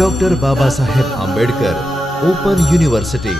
Doctor Baba Saheb Ambedkar open university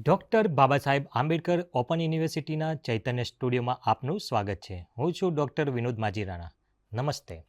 doctor Baba Saheb Ambedkar open યુનિવર્સિટીના ચૈતન્ય સ્ટુડિયોમાં આપનું સ્વાગત છે. હું છું ડૉક્ટર વિનોદ માજીરાણા. નમસ્તે.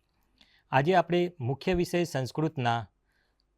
આજે આપણે મુખ્ય વિષય સંસ્કૃતના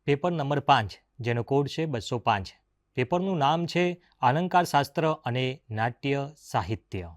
પેપર નંબર પાંચ, જેનો કોડ છે બસો પાંચ પેપરનું નામ છે અલંકાર શાસ્ત્ર અને નાટ્ય સાહિત્ય.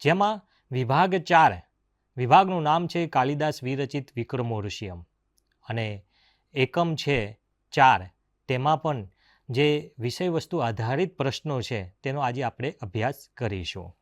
જેમાં વિભાગ ચાર, વિભાગનું નામ છે કાલિદાસ વિરચિત વિક્રમોર્ષિયમ અને એકમ છે ચાર. તેમાં પણ જે વિષય વસ્તુ આધારિત પ્રશ્નો છે તેનો આજે આપણે અભ્યાસ કરીશું.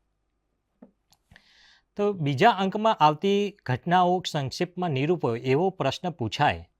તો બીજા અંકમાં આવતી ઘટનાઓ સંક્ષિપ્તમાં નિરૂપો એવો પ્રશ્ન પૂછાય.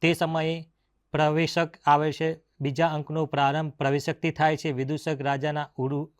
તે સમયે પ્રવેશક આવે છે બીજા અંકનો પ્રારંભ પ્રવેશકથી થાય છે. વિદૂષક રાજાના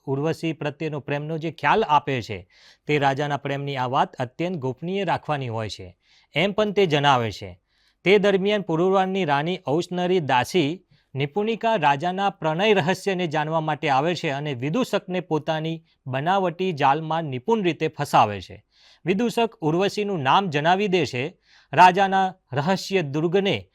ઉર્વશી પ્રત્યેનો પ્રેમનો જે ખ્યાલ આપે છે, તે રાજાના પ્રેમની આ વાત અત્યંત ગોપનીય રાખવાની હોય છે. એમ પણ તે જણાવે છે. તે દરમિયાન પુરુરવાની રાણી ઔસનરી દાસી નિપુણિકા રાજાના પ્રણય રહસ્યને જાણવા માટે આવે છે અને વિદૂષકને પોતાની બનાવટી જાલમાં નિપુણ રીતે ફસાવે છે. વિદૂષક ઉર્વશીનું નામ જણાવી દે છે. રાજાના રહસ્ય દુર્ગને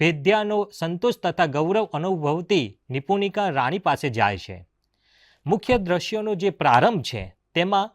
ભેદ્યાનો સંતોષ તથા ગૌરવ અનુભવતી નિપુણિકા રાણી પાસે જાય છે. મુખ્ય દ્રશ્યોનો જે પ્રારંભ છે, તેમાં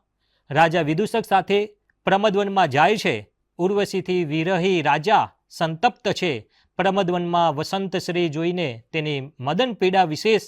રાજા વિદૂષક સાથે પ્રમદવનમાં જાય છે. ઉર્વશીથી વિરહી રાજા સંતપ્ત છે. પ્રમદવનમાં વસંતશ્રી જોઈને તેની મદન પીડા વિશેષ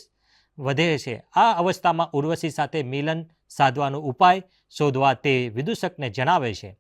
વધે છે. આ અવસ્થામાં ઉર્વશી સાથે મિલન સાધવાનો ઉપાય શોધવા તે વિદૂષકને જણાવે છે.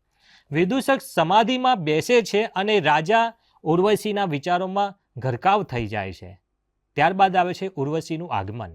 વિદૂષક સમાધિમાં બેસે છે અને રાજા ઉર્વશીના વિચારોમાં ઘરકાવ થઈ જાય છે. ત્યારબાદ આવે છે ઉર્વશીનું આગમન.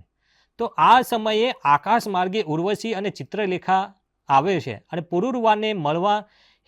તો આ સમયે આકાશ માર્ગે ઉર્વશી અને ચિત્રલેખા આવે છે અને પુરુરવાને મળવા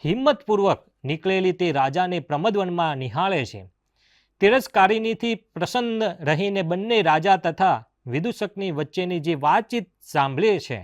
હિંમતપૂર્વક નીકળેલી તે રાજાને પ્રમદવનમાં નિહાળે છે. તિરસ્કારિણીથી પ્રસન્ન રહીને બંને રાજા તથા વિદૂષકની વચ્ચેની જે વાતચીત સાંભળે છે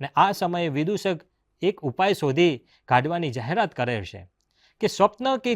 અને આ સમયે વિદૂષક એક ઉપાય શોધી કાઢવાની જાહેરાત કરે છે કે સ્વપ્ન કે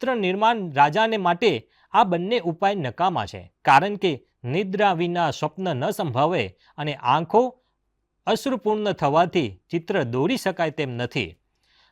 ચિત્ર નિર્માણ રાજાને માટે આ બંને ઉપાય નકામા છે. કારણ કે નિદ્રા વિના સ્વપ્ન ન સંભવે અને આંખો અશ્રુપૂર્ણ થવાથી ચિત્ર દોરી શકાય તેમ નથી.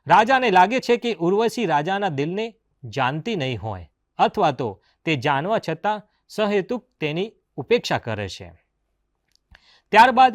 રાજાને લાગે છે કે ઉર્વશી રાજાના દિલને જાણતી નહીં હોય, અથવા તો તે જાણવા છતાં સહેતુક તેની ઉપેક્ષા કરે છે. ત્યારબાદ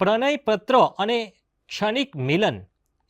પ્રણય પત્ર અને ક્ષણિક મિલન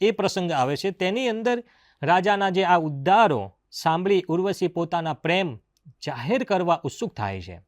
એ પ્રસંગ આવે છે. તેની અંદર રાજાના જે આ ઉદ્ગારો સાંભળી ઉર્વશી પોતાના પ્રેમ જાહેર કરવા ઉત્સુક થાય છે.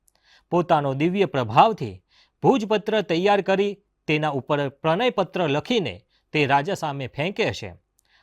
પોતાનો દિવ્ય પ્રભાવથી ભુજપત્ર તૈયાર કરી તેના ઉપર પ્રણયપત્ર લખીને તે રાજા સામે ફેંકે છે.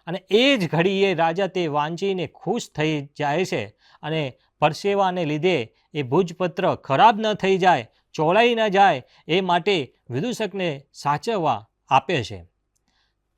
અને એ જ ઘડીએ રાજા તે વાંચીને ખુશ થઈ જાય છે અને પરસેવાને લીધે એ ભુજપત્ર ખરાબ ન થઈ જાય, ચોળાઈ ન જાય એ માટે વિદૂષકને સાચવવા આપે છે.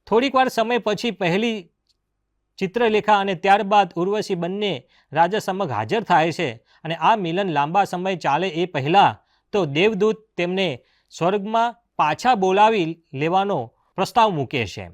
થોડીક વાર સમય પછી પહેલી ચિત્રલેખા અને ત્યારબાદ ઉર્વશી બંને રાજા સમક્ષ હાજર થાય છે અને આ મિલન લાંબા સમય ચાલે એ પહેલાં તો દેવદૂત તેમને સ્વર્ગમાં પાછા બોલાવી લેવાનો પ્રસ્તાવ મૂકે છે.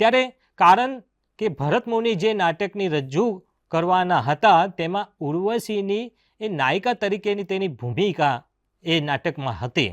ત્યારે કારણ કે ભરતમુનિ જે નાટકની રજૂ કરવાના હતા તેમાં ઉર્વશીની એ નાયિકા તરીકેની તેની ભૂમિકા એ નાટકમાં હતી.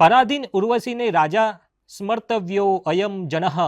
પરાધીન ઉર્વશીને રાજા સ્મર્તવ્યો અયમ જનહ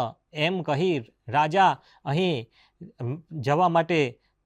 એમ કહી રાજા અહીં જવા માટે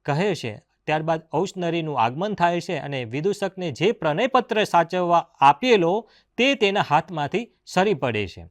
કહે છે, ત્યારબાદ ઔષનરીનું આગમન થાય છે અને વિદૂષકને જે પ્રણયપત્ર સાચવવા આપેલો તે તેના હાથમાંથી સરી પડે છે.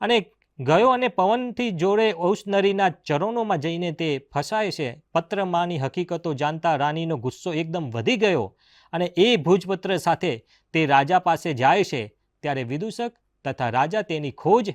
અને ગયો અને પવનથી જોડે ઔષનરીના ચરણોમાં જઈને તે ફસાય છે. પત્રમાંની હકીકતો જાણતા રાણીનો ગુસ્સો એકદમ વધી ગયો અને એ ભુજપત્ર સાથે તે રાજા પાસે જાય છે, ત્યારે વિદૂષક તથા રાજા તેની ખોજ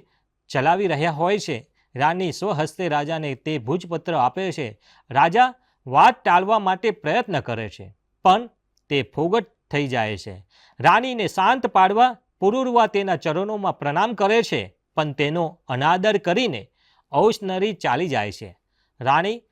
ચલાવી રહ્યા હોય છે. રાણી સ્વહસ્તે રાજાને તે ભુજપત્ર આપે છે. રાજા વાત ટાળવા માટે પ્રયત્ન કરે છે, પણ તે ફોગટ થઈ જાય છે. રાણીને શાંત પાડવા પુરુરવા તેના ચરણોમાં પ્રણામ કરે છે, પણ તેનો અનાદર કરીને ઔષનરી ચાલી જાય છે. રાણી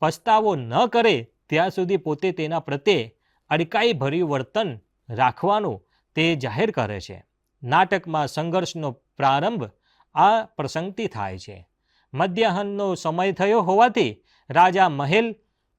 પસ્તાવો ન કરે ત્યાં સુધી પોતે તેના પ્રત્યે અડકાઈ ભર્યું વર્તન રાખવાનું તે જાહેર કરે છે. નાટકમાં સંઘર્ષનો પ્રારંભ આ પ્રસંગથી થાય છે. મધ્યાહનનો સમય થયો હોવાથી રાજા મહેલ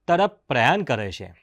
તરફ પ્રયાણ કરે છે.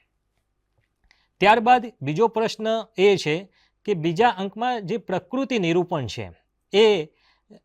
ત્યારબાદ બીજો પ્રશ્ન એ છે કે બીજા અંકમાં જે પ્રકૃતિ નિરૂપણ છે એ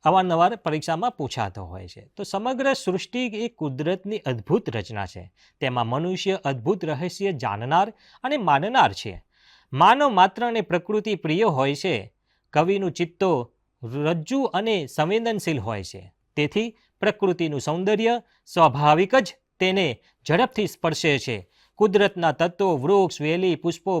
અવારનવાર પરીક્ષામાં પૂછાતો હોય છે. તો સમગ્ર સૃષ્ટિ એ કુદરતની અદ્ભુત રચના છે. તેમાં મનુષ્ય અદ્ભુત રહસ્ય જાણનાર અને માનનાર છે. માનવ માત્રને પ્રકૃતિ પ્રિય હોય છે. કવિનું ચિત્તો રજ્જુ અને સંવેદનશીલ હોય છે. તેથી પ્રકૃતિનું સૌંદર્ય સ્વાભાવિક જ તેને ઝડપથી સ્પર્શે છે. કુદરતના તત્વો, વૃક્ષ, વેલી, પુષ્પો,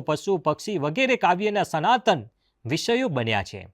પશુ, પક્ષી વગેરે કાવ્યના સનાતન વિષયો બન્યા છે.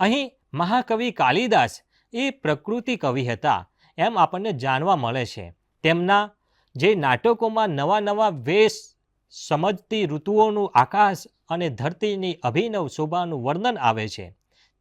અહીં મહાકવિ કાલિદાસ એ પ્રકૃતિ કવિ હતા એમ આપણને જાણવા મળે છે. તેમના જે નાટકોમાં નવા નવા વેશ સમજતી ઋતુઓનું આકાશ અને ધરતીની અભિનવ શોભાનું વર્ણન આવે છે.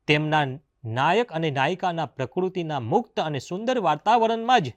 તેમના નાયક અને નાયિકાના પ્રકૃતિના મુક્ત અને સુંદર વાતાવરણમાં જ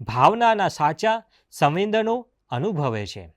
ભાવનાના સાચા સંવેદનો અનુભવે છે.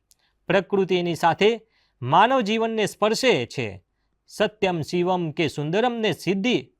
પ્રકૃતિની સાથે માનવ જીવનને સ્પર્શે છે. સત્યમ શિવમ કે સુંદરમને સિદ્ધિ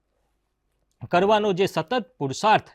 કરવાનો જે સતત પુરુષાર્થ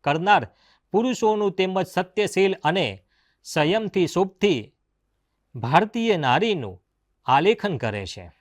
કરનાર પુરુષોનું તેમજ સત્યશીલ અને સંયમથી શોભથી ભારતીય નારીનું આલેખન કરે છે.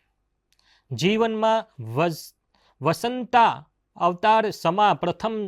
જીવનમાં વસ વસંતા અવતાર સમા પ્રથમ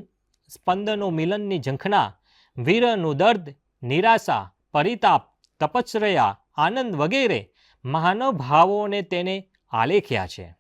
સ્પંદનો મિલનની ઝંખના, વીરનું દર્દ, નિરાશા, પરિતાપ, તપશ્રયા, આનંદ વગેરે માનવ ભાવોને તેને આલેખ્યા છે.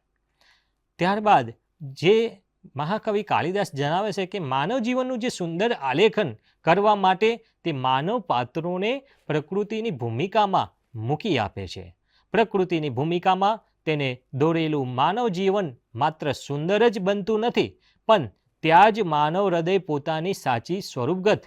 ત્યારબાદ જે મહાકવિ કાલિદાસ જણાવે છે કે માનવ જીવનનું જે સુંદર આલેખન કરવા માટે તે માનવ પાત્રોને પ્રકૃતિની ભૂમિકામાં મૂકી આપે છે. પ્રકૃતિની ભૂમિકામાં તેને દોરેલું માનવ જીવન માત્ર સુંદર જ બનતું નથી, પણ ત્યાં જ માનવ હૃદય પોતાની સાચી સ્વરૂપગત,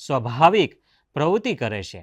સ્વાભાવિક પ્રવૃત્તિ કરે છે.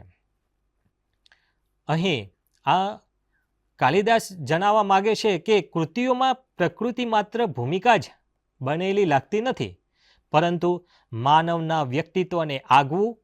અહીં આ કાલિદાસ જણાવવા માગે છે કે કૃતિઓમાં પ્રકૃતિ માત્ર ભૂમિકા જ બનેલી લાગતી નથી, પરંતુ માનવના વ્યક્તિત્વને આગવું,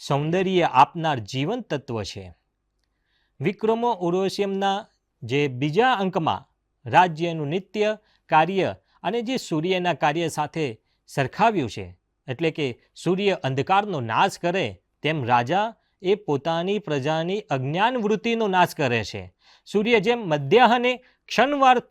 સૌંદર્ય આપનાર જીવન તત્વ છે. વિક્રમો ઉર્વશિયમના જે બીજા અંકમાં રાજ્યનું નિત્ય કાર્ય અને જે સૂર્યના કાર્ય સાથે સરખાવ્યું છે. એટલે કે સૂર્ય અંધકારનો નાશ કરે, તેમ રાજા એ પોતાની પ્રજાની અજ્ઞાન વૃત્તિનો નાશ કરે છે. સૂર્ય જેમ મધ્યાહને ક્ષણવાર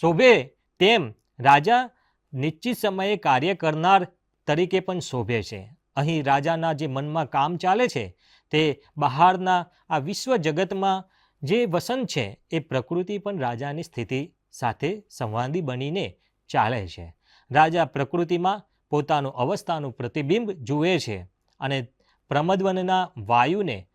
શોભે, તેમ રાજા નિશ્ચિત સમયે કાર્ય કરનાર તરીકે પણ શોભે છે. અહીં રાજાના જે મનમાં કામ ચાલે છે, તે બહારના આ વિશ્વ જગતમાં જે વસંત છે, એ પ્રકૃતિ પણ રાજાની સ્થિતિ સાથે સંવાદી બનીને ચાલે છે. રાજા પ્રકૃતિમાં પોતાનું અવસ્થાનું પ્રતિબિંબ જુએ છે અને પ્રમદવનના વાયુને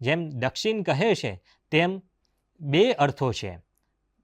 જેમ દક્ષિણ કહે છે, તેમ બે અર્થો છે.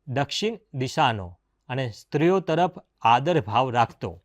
દક્ષિણ દિશાનો અને સ્ત્રીઓ તરફ આદર ભાવ રાખતો.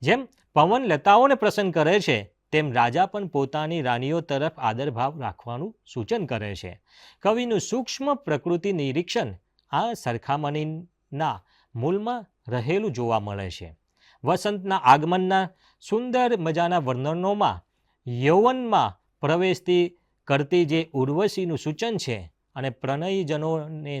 જેમ પવન લતાઓને પ્રસન્ન કરે છે તેમ રાજા પણ પોતાની રાણીઓ તરફ આદરભાવ રાખવાનું સૂચન કરે છે. કવિનું સૂક્ષ્મ પ્રકૃતિ નિરીક્ષણ આ સરખામણીના મૂલમાં રહેલું જોવા મળે છે. વસંતના આગમનના સુંદર મજાના વર્ણનોમાં યૌવનમાં પ્રવેશતી કરતી જે ઉર્વશીનું સૂચન છે અને પ્રણયીજનોને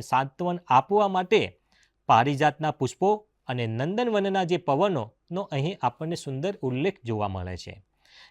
સાંત્વન આપવા માટે પારિજાતના પુષ્પો અને નંદનવનના જે પવનોનો અહીં આપણને સુંદર ઉલ્લેખ જોવા મળે છે.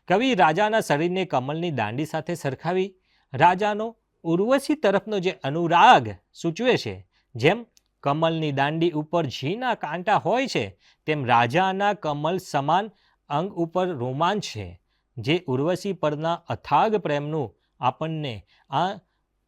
કવિ રાજાના શરીરને કમલની દાંડી સાથે સરખાવી, રાજાનો ઉર્વશી તરફનો જે અનુરાગ સૂચવે છે, જેમ કમલની દાંડી ઉપર ઝીના કાંટા હોય છે, તેમ રાજાના કમલ સમાન અંગ ઉપર રોમાંચ છે, જે ઉર્વશી પરના અથાગ પ્રેમનું આપણને આ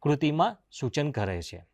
કૃતિમાં સૂચન કરે છે.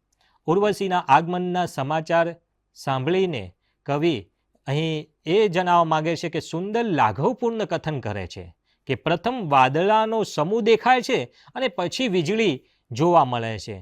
ઉર્વશીના આગમનના સમાચાર સાંભળીને કવિ અહીં એ જણાવવા માગે છે કે સુંદર લાઘવપૂર્ણ કથન કરે છે. કે પ્રથમ વાદળાનો સમૂહ દેખાય છે અને પછી વીજળી જોવા મળે છે.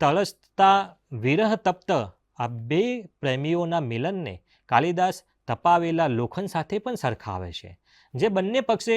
તળસતા વિરહ તપ્ત આ બે પ્રેમીઓના મિલનને કાલિદાસ તપાવેલા લોખંડ સાથે પણ સરખાવે છે, જે બંને પક્ષે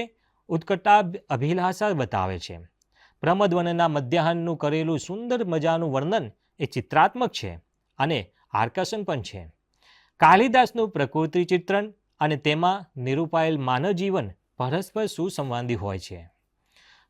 ઉત્કટા અભિલાષા બતાવે છે. પ્રમદવનના મધ્યાહનનું કરેલું સુંદર મજાનું વર્ણન એ ચિત્રાત્મક છે અને આકર્ષણ પણ છે. કાલિદાસનું પ્રકૃતિ ચિત્રણ અને તેમાં નિરૂપાયેલ માનવ જીવન પરસ્પર સુસંવાદી હોય છે.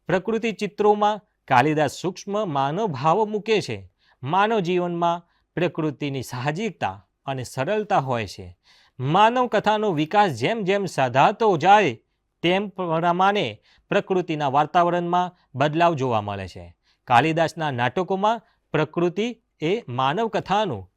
પ્રકૃતિ ચિત્રોમાં કાલિદાસ સૂક્ષ્મ માનવ ભાવો મૂકે છે. માનવ જીવનમાં પ્રકૃતિની સાહજિકતા અને સરળતા હોય છે. માનવ કથાનો વિકાસ જેમ જેમ સાધાતો જાય, તેમ પ્રમાણે પ્રકૃતિના વાતાવરણમાં બદલાવ જોવા મળે છે. કાલિદાસના નાટકોમાં પ્રકૃતિ એ માનવ કથાનું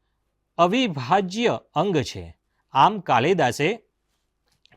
અવિભાજ્ય અંગ છે. આમ કાલિદાસે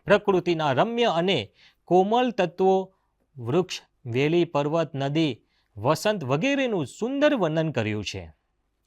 પ્રકૃતિના રમ્ય અને કોમલ તત્વો, વૃક્ષ, વેલી, પર્વત, નદી, વસંત વગેરેનું સુંદર વર્ણન કર્યું છે.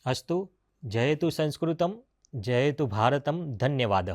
અસ્તુ જયતુ સંસ્કૃતમ જયતુ ભારતમ, ધન્યવાદ.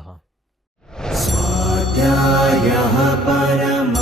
સ્વાધ્યાય પરમં